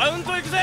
カウントいくぜ。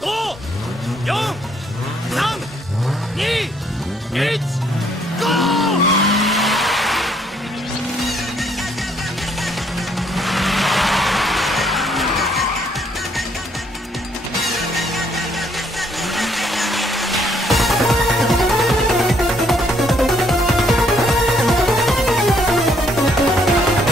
54321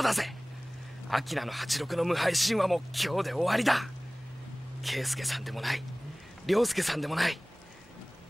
絶好調だぜ。アキラの86の無敗神話も今日で終わりだ。圭介さんでもない。涼介さんでもない。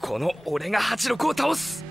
この俺が八六を倒す。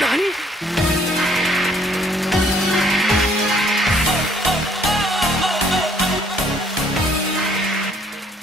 何？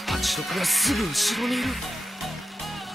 八六がすぐ後ろにいる。い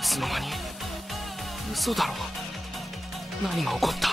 つの間に？嘘だろ。何が起こった？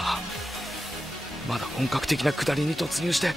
まだ本格的な下りに突入して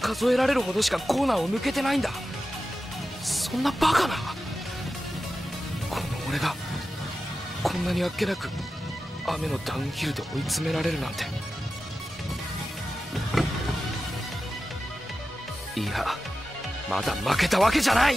数えられるほどしかコーナーを抜けてないんだ。そんなバカな？この俺がこんなにあっけなく雨のダウンヒルで追い詰められるなんて。いやまだ負けたわけじゃない！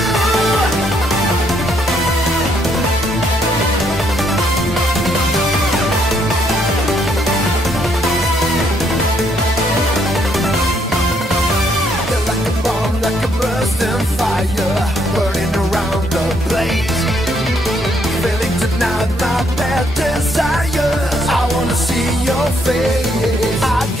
Not my bad desires. I wanna see your face.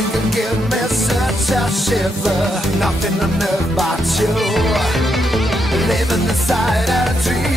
Nothing can give me such a shiver. Nothing on earth but you. Living inside a dream.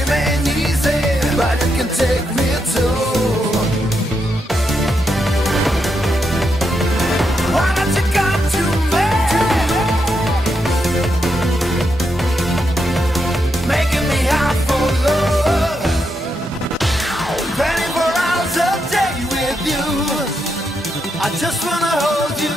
I just wanna hold you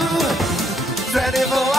24